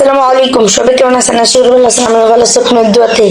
আসসালামু আলাইকুম। সবাই কেমন আছেন? আশিরুল হাসান আমরা ভালো স্বপ্নের দোয়াতে।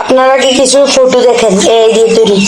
আপনারা কি কিছু ফটো দেখেন, এই দিয়ে তৈরি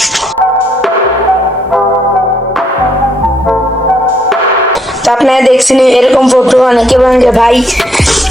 আপনারা দেখছেন এরকম ফটো অনেকে ভাই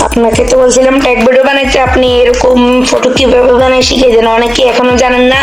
আপনাকে তো বলছিলাম ট্যাগ ভিডিও বানাইতে, আপনি এরকম ফটো কীভাবে বানায় শিখে দেন অনেকে এখনও জানেন না।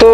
তো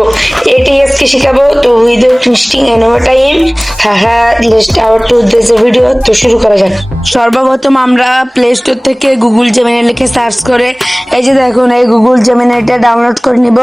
এটাই আজকে শিখাবো। তো without twisting an over time হ্যাঁ lest our to this video তো শুরু করা যাক। সর্বপ্রথম আমরা প্লে স্টোর থেকে গুগল জেমিনি লিখে সার্চ করে, এই যে দেখুন, এই গুগল জেমিনিটা ডাউনলোড করে নিব।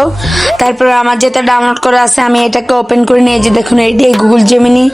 তারপরে আমার যেটা ডাউনলোড করা আছে, আমি এটাকে ওপেন করে নিয়ে এই যে দেখুন এইটি গুগল জেমিনি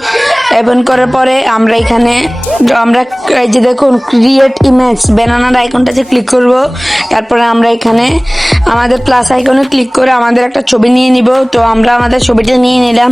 ওপেন করার পরে আমরা এখানে, আমরা এই যে দেখুন ক্রিয়েট ইমেজ ব্যানানার আইকনটাতে ক্লিক করব, তারপরে আমরা এখানে আমাদের প্লাস আইকনে ক্লিক করে আমাদের একটা ছবি নিয়ে নিব। তো আমরা আমাদের ছবিটা নিয়ে নিলাম।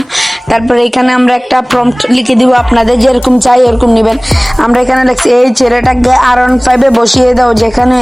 তারপরে এখানে আমরা একটা প্রম্পট লিখে দিব আপনাদের, যেরকম চাই এরকম নেবেন। আমরা এখানে লিখছি, এই ছেলেটাকে আর ওয়ান ফাইভে বসিয়ে দাও, যেখানে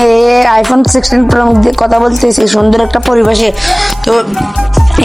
আইফোন সিক্সটিন প্রো কথা বলতেছি, সুন্দর একটা পরিবেশে। তো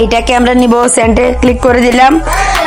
এইটাকে আমরা নিব সেন্টে ক্লিক করে দিলাম।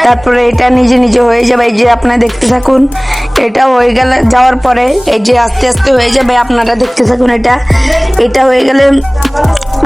তারপরে এটা নিজে নিজে হয়ে যাবে। এই যে আপনারা দেখতে থাকুন এটা হয়ে গেলে যাওয়ার পরে এই যে আস্তে আস্তে হয়ে যাবে, আপনারা দেখতে থাকুন এটা। এটা হয়ে গেলে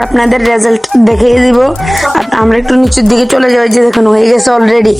আপনাদের রেজাল্ট দেখিয়ে দিব। আমরা একটু নিচের দিকে চলে যাই যে দেখুন, হয়ে গেছে অলরেডি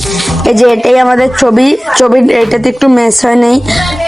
এই যে এটাই আমাদের ছবি। ছবি এটাতে একটু ম্যাচ হয় নাই।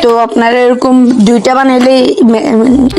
তো আপনারা এরকম দুইটা বানাইলেই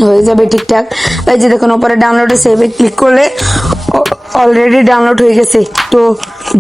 হয়ে যাবে ঠিকঠাক। এই যে দেখুন, ওপরে ডাউনলোডে সেভে ক্লিক করলে অলরেডি ডাউনলোড হয়ে গেছে। তো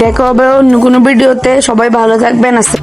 দেখা হবে অন্য কোনো ভিডিওতে সবাই ভালো থাকবেন। আসে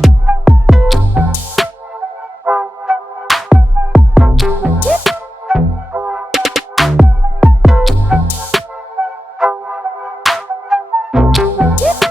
Woo!